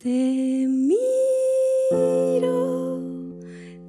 Te miro,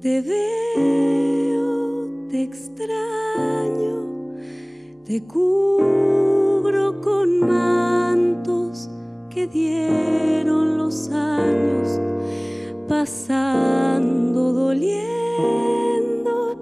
te veo, te extraño, te cubro con mantos que dieron los años, pasando, doliendo,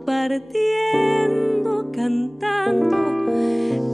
partiendo, cantando,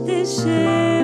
te llevo,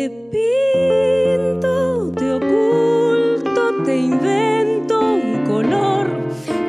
te pinto, te oculto, te invento un color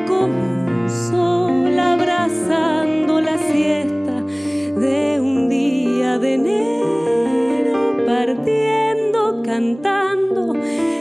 como un sol abrazando la siesta de un día de enero, partiendo, cantando,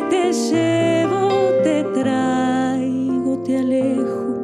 te llevo, te traigo, te alejo,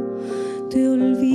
te olvido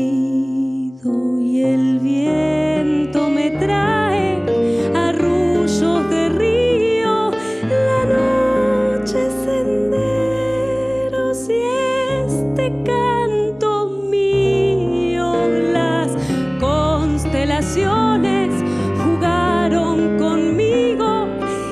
jugaron conmigo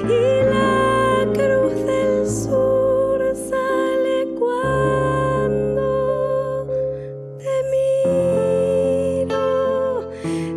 y la cruz del sur sale cuando te miro,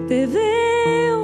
te veo,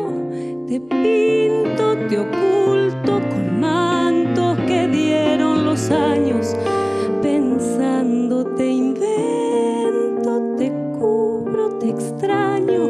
te pinto, te oculto con mantos que dieron los años. Pensando te invento, te cubro, te extraño,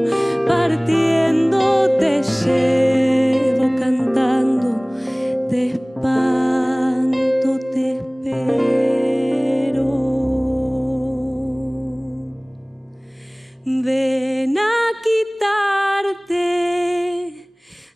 Ven a quitarte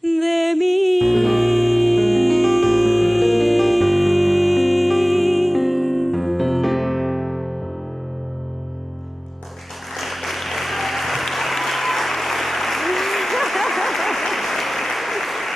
de mí.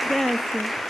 Gracias.